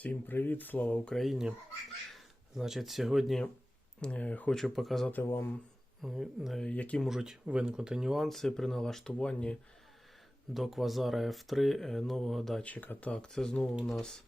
Всім привіт, слава Україні! Значить, сьогодні е, хочу показати вам, е, які можуть виникнути нюанси при налаштуванні до Quasar F3 е, нового датчика. Так, це знову у нас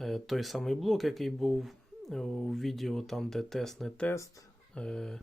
е, той самий блок, який був у відео там, де тест не тест. Е,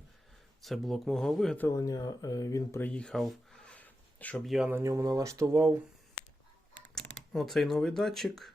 Це блок мого виготовлення. Е, Він приїхав, щоб я на ньому налаштував оцей новий датчик.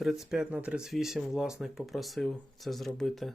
35 на 38 власник попросив це зробити,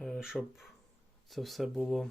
е, щоб це все було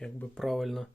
якби правильно.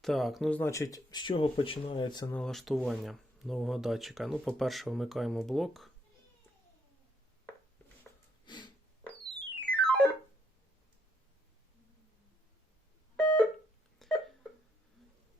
Так, ну, значить, з чого починається налаштування нового датчика? Ну, по-перше, вмикаємо блок.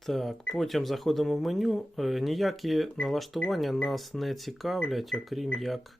Так, потім заходимо в меню. Е, Ніякі налаштування нас не цікавлять, окрім як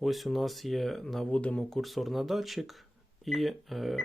ось у нас є, наводимо курсор на датчик і е,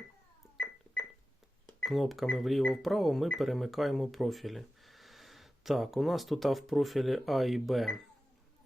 кнопками вліво-вправо ми перемикаємо профілі. Так, у нас тут в профілі А і Б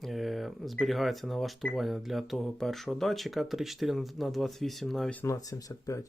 е, зберігається налаштування для того першого датчика 34 на 28 на 1875.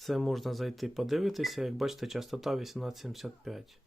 Це можна зайти подивитися. Як бачите, частота 1875.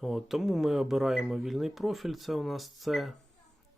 От, Тому ми обираємо вільний профіль, це у нас це.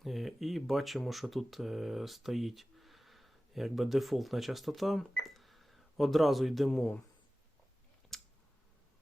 Е, І бачимо, що тут е, стоїть якби дефолтна частота. Одразу йдемо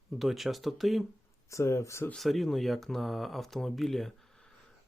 до частоти. Це все, все рівно, як на автомобілі.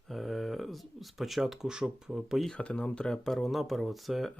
Е, Спочатку, щоб поїхати, нам треба перво-наперво це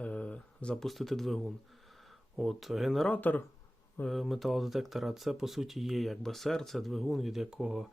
запустити двигун. От, Генератор е, металодетектора це по суті є якби серце, двигун, від якого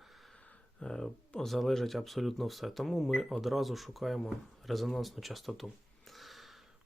е, залежить абсолютно все. Тому ми одразу шукаємо резонансну частоту.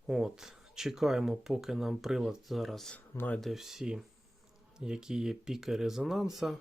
От, Чекаємо, поки нам прилад зараз знайде всі, які є піки резонанса.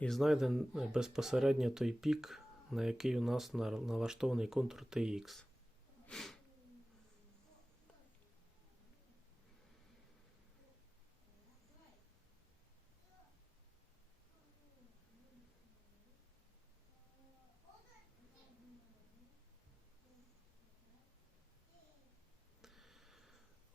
І знайде безпосередньо той пік, на який у нас налаштований контур TX.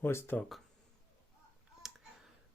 Ось так.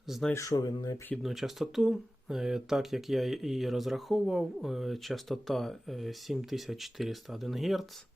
Знайшов він необхідну частоту. Е, Так як я її розраховував, е, частота е, 7401 Гц.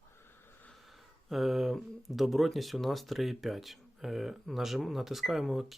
Е, Добротність у нас 3,5. Е, нажим- Натискаємо ОК.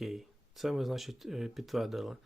Це ми, значить, підтвердили.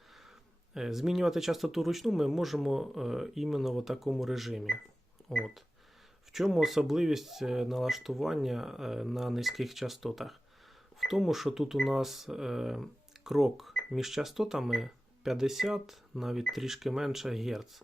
Змінювати частоту ручну ми можемо іменно в такому режимі. От. В чому особливість налаштування на низьких частотах? В тому, що тут у нас е, крок між частотами 50, навіть трішки менше Гц.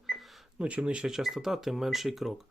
Ну, чим нижча частота, тим менший крок.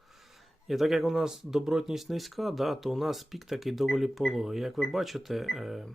І так як у нас добротність низька, да, то у нас пік такий доволі пологий. Як ви бачите, е,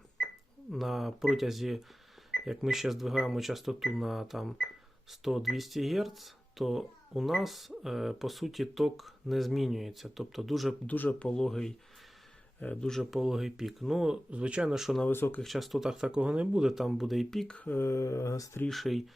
на протязі, як ми ще здвигаємо частоту на там, 100-200 Гц, то у нас е, по суті ток не змінюється. Тобто дуже, дуже пологий. Е, Дуже пологий пік. Ну, звичайно, що на високих частотах такого не буде. Там буде і пік е, гостріший,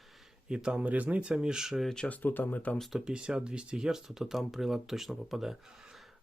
і там різниця між е, частотами там 150-200 Гц, то там прилад точно попаде.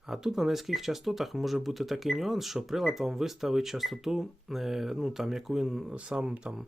А тут на низьких частотах може бути такий нюанс, що прилад вам виставить частоту, ну, там, яку він сам там,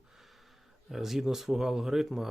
згідно свого алгоритму,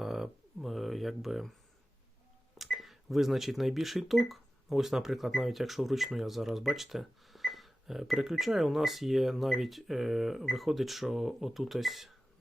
якби визначить найбільший ток. Ось, наприклад, навіть якщо вручну я зараз бачите. Е, Переключаю, у нас є навіть, е, виходить, що отут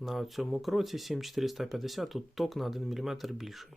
на цьому кроці 7450, тут ток на 1 мм більший.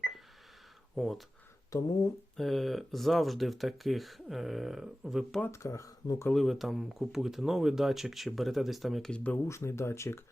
От. Тому е, завжди в таких е, випадках, ну, коли ви там купуєте новий датчик чи берете десь там якийсь беушний датчик,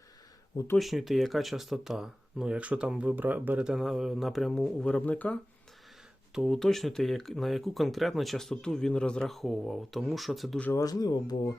уточнюйте, яка частота. Ну, Якщо там ви берете напряму у виробника, то уточнюйте, на яку конкретну частоту він розраховував. Тому що це дуже важливо, бо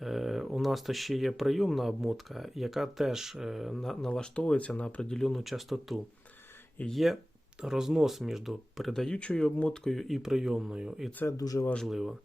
е, у нас то ще є прийомна обмотка, яка теж е, на, налаштовується на определену частоту. І є рознос між передаючою обмоткою і прийомною, і це дуже важливо.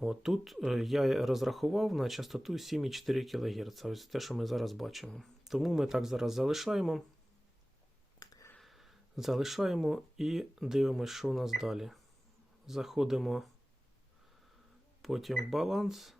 От тут е, я розрахував на частоту 7,4 кГц. Ось те, що ми зараз бачимо. Тому ми так зараз залишаємо. Залишаємо і дивимося, що у нас далі. Заходимо Потім в баланс.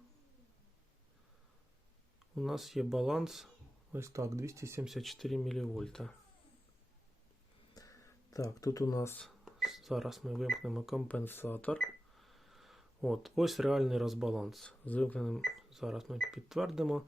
У нас є баланс ось так, 274 мВ. Так, тут у нас зараз ми вимкнемо компенсатор. От, ось реальний розбаланс. З вимкненим, зараз ми підтвердимо.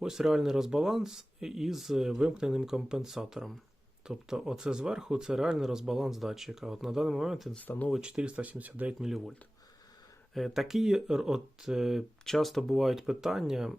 Ось реальний розбаланс із вимкненим компенсатором. Тобто, оце зверху це реальний розбаланс датчика. От на даний момент він становить 479 мВ. Е, Такі от, е, часто бувають питання,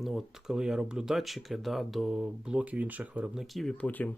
ну, от, коли я роблю датчики да, до блоків інших виробників, і потім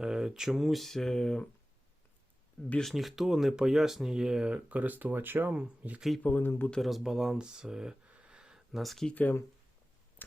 е, чомусь більш ніхто не пояснює користувачам, який повинен бути розбаланс, наскільки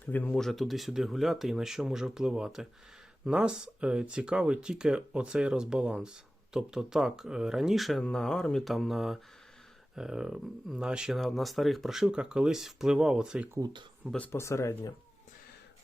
він може туди-сюди гуляти і на що може впливати. Нас е, цікавить тільки оцей розбаланс. Тобто, так, е, раніше на армі, там на, е, на, ще на, на старих прошивках колись впливав оцей кут безпосередньо.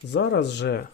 Зараз же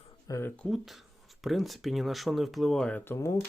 кут, в принципі, ні на що не впливає. Тому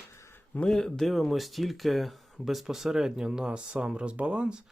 ми дивимося тільки безпосередньо на сам розбаланс.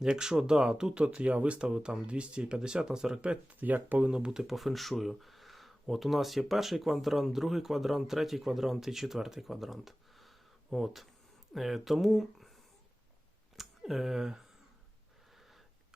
Якщо да, тут от я виставив там 250 на 45, як повинно бути по феншую. От у нас є перший квадрант, другий квадрант, третій квадрант і четвертий квадрант. От. Е, тому е,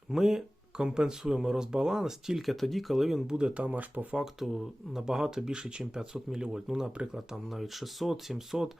ми компенсуємо розбаланс тільки тоді, коли він буде там аж по факту набагато більше, ніж 500 мВ. Ну, наприклад, там навіть 600, 700.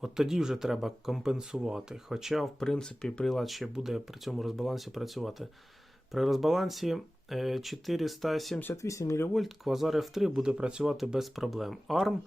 От тоді вже треба компенсувати. Хоча, в принципі, прилад ще буде при цьому розбалансі працювати. При розбалансі е, 478 мВ Quasar F3 буде працювати без проблем. ARM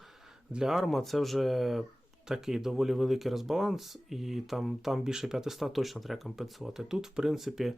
для ARM це вже такий доволі великий розбаланс, і там, там більше 500 точно треба компенсувати. Тут, в принципі,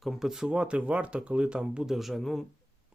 компенсувати варто, коли там буде вже ну,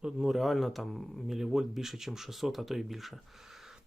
ну реально там мілівольт більше, ніж 600, а то і більше.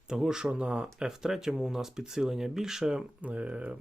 Того, що на F3 у нас підсилення більше, е,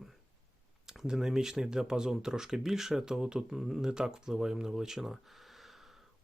динамічний діапазон трошки більше, того тут не так впливає на величина.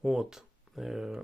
От, е,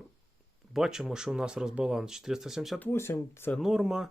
бачимо, що у нас розбаланс 478, це норма.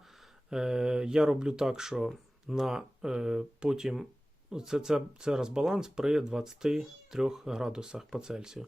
Е, я роблю так, що на е, потім це, це, це розбаланс при 23 градусах по Цельсію.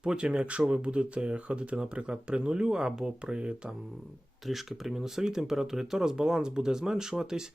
Потім, якщо ви будете ходити, наприклад, при нулю або при там, трішки при мінусовій температурі, то розбаланс буде зменшуватись,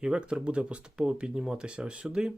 і вектор буде поступово підніматися ось сюди,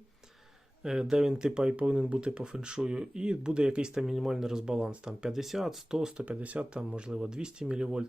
е, де він типа і повинен бути по феншую, і буде якийсь там мінімальний розбаланс, там 50, 100, 150, там, можливо, 200 мВ.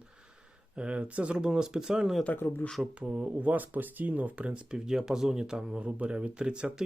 Е, Це зроблено спеціально, я так роблю, щоб е, у вас постійно, в принципі, в діапазоні там, грубо говоря, від 30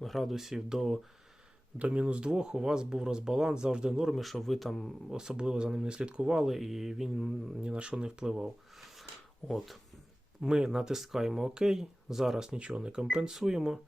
градусів до до мінус 2 у вас був розбаланс завжди в нормі, щоб ви там особливо за ним не слідкували і він ні на що не впливав. От. Ми натискаємо ОК, зараз нічого не компенсуємо.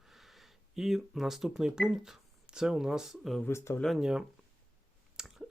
І наступний пункт це у нас е, виставляння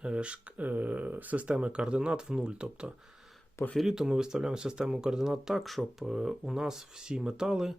е, е, системи координат в нуль. Тобто по феріту ми виставляємо систему координат так, щоб у нас всі метали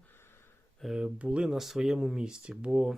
були на своєму місці. Бо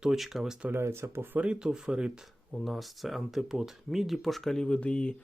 Точка виставляється по фериту. Ферит у нас це антипод міді по шкалі ВДІ.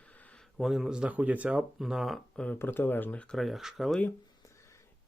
Вони знаходяться на е, протилежних краях шкали.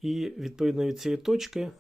І відповідно від цієї точки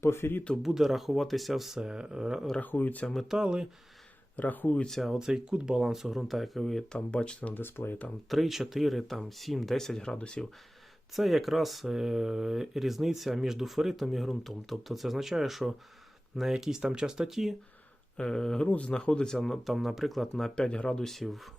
по феріту буде рахуватися все. Рахуються метали, рахується оцей кут балансу ґрунта, який ви там бачите на дисплеї, там 3, 4, там 7, 10 градусів. Це якраз е, різниця між феритом і ґрунтом. Тобто це означає, що на якійсь там частоті е, ґрунт знаходиться на- там, наприклад, на 5 градусів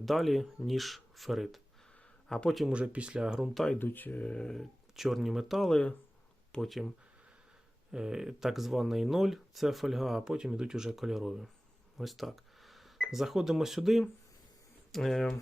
далі, ніж ферит. А потім уже після ґрунта йдуть е, чорні метали, потім е, так званий ноль, це фольга, а потім йдуть уже кольорові. Ось так. Заходимо сюди. Е,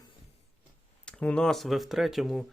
у нас в F3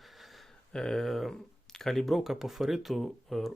е, Калібровка по фериту, е, е,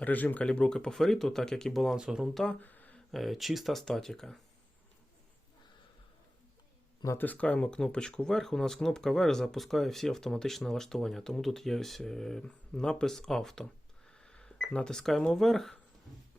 режим калібровки по фериту, так як і балансу ґрунта, е, чиста статіка. Натискаємо кнопочку вверх. У нас кнопка вверх запускає всі автоматичні налаштування. Тому тут є ось е, напис авто. Натискаємо вверх,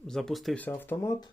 запустився автомат.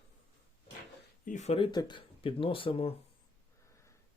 І феритик підносимо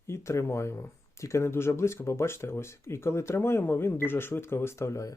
і тримаємо. Тільки не дуже близько, бо бачите, ось. І коли тримаємо, він дуже швидко виставляє.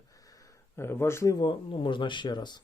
Е, Важливо, ну можна ще раз.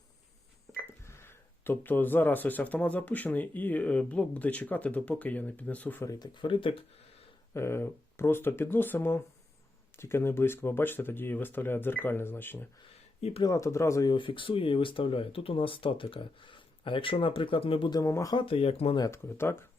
Тобто зараз ось автомат запущений і е, блок буде чекати, допоки я не піднесу феритик. Феритик просто підносимо, тільки не близько, бо бачите, тоді виставляє дзеркальне значення. І прилад одразу його фіксує і виставляє. Тут у нас статика. А якщо, наприклад, ми будемо махати як монеткою, так?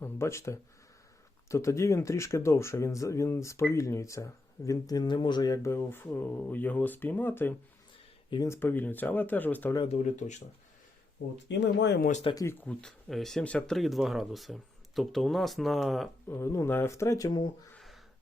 Бачите? То тоді він трішки довше, він, він сповільнюється. Він, він не може якби, його спіймати, і він сповільнюється, але теж виставляє доволі точно. От. І ми маємо ось такий кут е, 73,2 градуси. Тобто у нас на, е, ну, на F3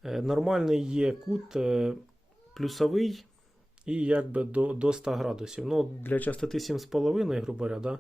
е, нормальний є кут е, плюсовий і якби до, до 100 градусів. Ну, для частоти 7,5, грубо говоря, да,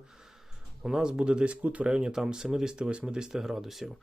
у нас буде десь кут в районі там 70-80 градусів.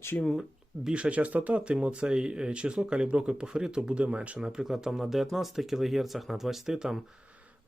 Чим більша частота, тим оцей число калібровки по ферриту буде менше. Наприклад, там на 19 кГц, на 20 там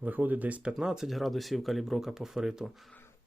виходить десь 15 градусів калібровка по ферриту.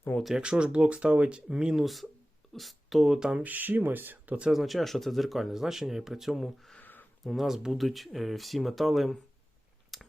От, якщо ж блок ставить мінус 100 там чимось, то це означає, що це дзеркальне значення, і при цьому у нас будуть е, всі метали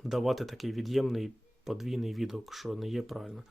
давати такий від'ємний подвійний відгук, що не є правильно.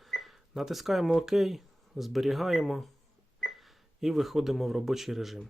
Натискаємо ОК, зберігаємо і виходимо в робочий режим.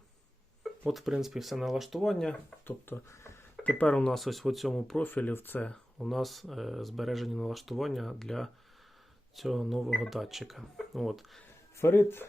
От, в принципі, все налаштування. Тобто, тепер у нас ось в цьому профілі в це у нас е, збережені налаштування для цього нового датчика. От. Ферит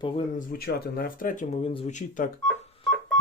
повинен звучати на F3, він звучить так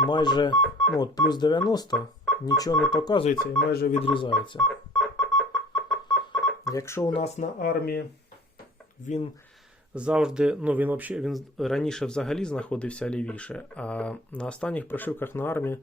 майже ну, от, плюс 90, нічого не показується і майже відрізається. Якщо у нас на армії він завжди, ну він вообще, він раніше взагалі знаходився лівіше, а на останніх прошивках на армії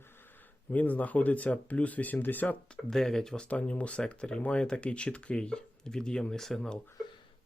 він знаходиться плюс 89 в останньому секторі і має такий чіткий від'ємний сигнал.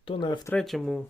То на F3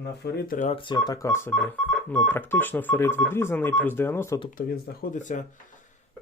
на ферит реакція така собі. Ну, практично ферит відрізаний, плюс 90, тобто він знаходиться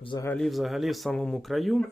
взагалі, взагалі в самому краю.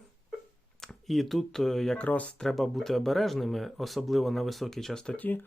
І тут е, якраз треба бути обережними, особливо на високій частоті,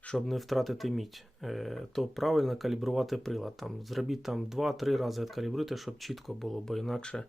щоб не втратити мідь. Е, То правильно калібрувати прилад. Там, зробіть там 2-3 рази відкалібруйте, щоб чітко було, бо інакше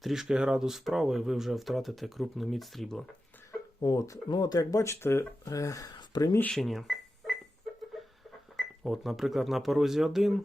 трішки градус вправо і ви вже втратите крупну мідь стрібла. От. Ну, от як бачите, е, в приміщенні, от, наприклад, на порозі 1,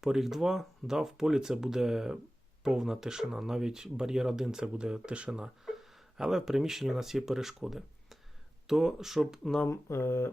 поріг 2, да, в полі це буде повна тишина. Навіть бар'єр 1 це буде тишина. Але в приміщенні у нас є перешкоди. То, щоб нам е,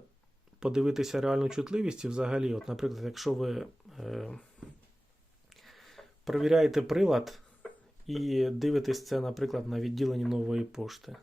подивитися реальну чутливість, і взагалі, от, наприклад, якщо ви е, перевіряєте прилад і дивитесь це, наприклад, на відділенні нової пошти.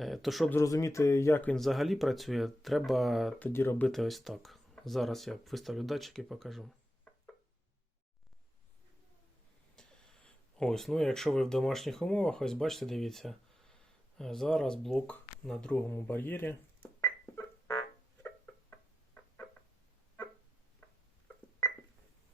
Е, То, щоб зрозуміти, як він взагалі працює, треба тоді робити ось так. Зараз я виставлю датчик і покажу. Ось, ну якщо ви в домашніх умовах, ось бачите, дивіться. е, Зараз блок на другому бар'єрі.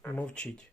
Мовчить.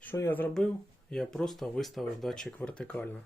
Що я зробив? Я просто виставив датчик вертикально.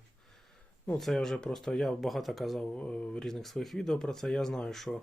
Ну, це я вже просто, я багато казав е, в різних своїх відео про це. Я знаю, що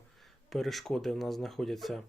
перешкоди в нас знаходяться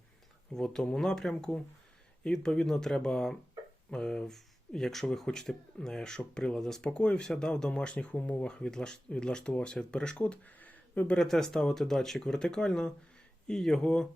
в тому напрямку. І відповідно треба, е, якщо ви хочете, е, щоб прилад заспокоївся да, в домашніх умовах, відлаштувався від перешкод, ви берете ставите датчик вертикально і його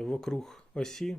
вокруг осі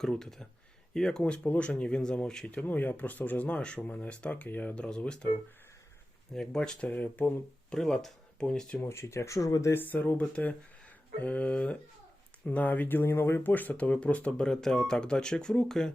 крутите. І в якомусь положенні він замовчить. Ну, я просто вже знаю, що в мене ось так, і я одразу виставив. Як бачите, прилад повністю мовчить. Якщо ж ви десь це робите е, на відділенні нової пошти, то ви просто берете отак датчик в руки,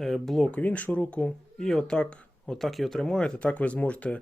е, блок в іншу руку, і отак, отак його тримаєте. Так ви зможете,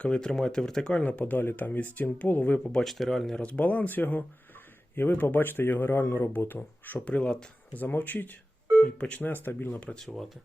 коли тримаєте вертикально, подалі там від стін полу, ви побачите реальний розбаланс його, і ви побачите його реальну роботу, що прилад замовчить і почне стабільно працювати.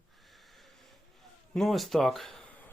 Ну, ось так.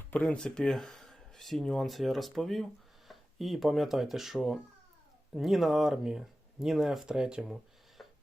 В принципі, всі нюанси я розповів. І пам'ятайте, що ні на армії, ні на F3,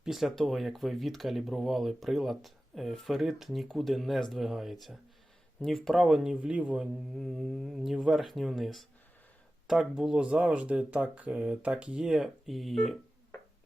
після того, як ви відкалібрували прилад, е, ферит нікуди не здвигається. Ні вправо, ні вліво, ні вверх, ні вниз. Так було завжди, так, е, так є. І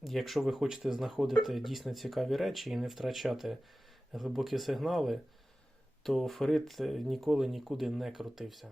якщо ви хочете знаходити дійсно цікаві речі і не втрачати глибокі сигнали, то ферит е, ніколи нікуди не крутився.